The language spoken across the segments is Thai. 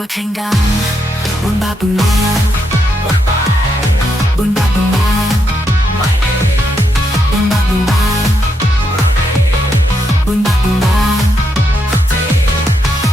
กดเพลงดังบุญบาบุญมาบุญบาบุญมาบุญบาบุญมาบุญบาบุญมา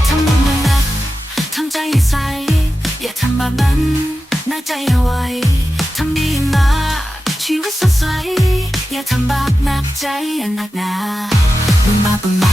ทำบุญมานะทำใจใส อย่าทำแบบนั้นน่าใจเอาไว้ทำดีมาชีวิตสดใส อย่าทำบาปหนักใจอย่าหนักหนาบุญบาบุญมา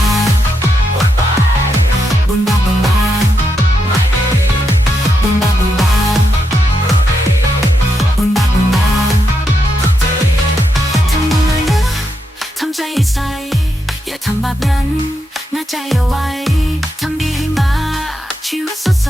น่าใจเอาไว้ ทำดีให้มาชีวิตสดใส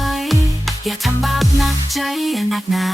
อย่าทำบาปหนักใจอย่าหนักหนา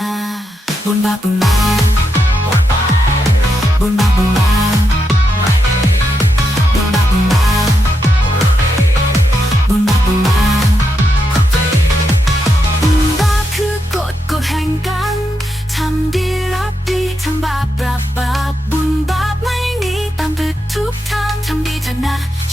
บุญบาปบุญมาบุญบาปบุญมา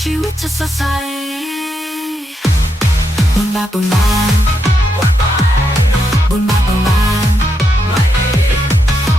ชีวิตจะสดใสบุญบาปบุญมาบุญบาปบุญมาบุญบา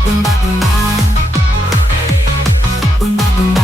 บุญมาบุญบาปบุญมาบุญบ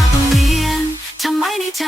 าปบุญเรียนทำไว้ในใจ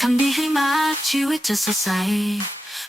ทำดีให้มากชีวิตจะสดใส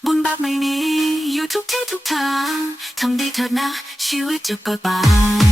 บุญบาปไม่มีอยู่ทุกที่ทุกทางทำดีเถิดนะ ชีวิตจะเปิดบาน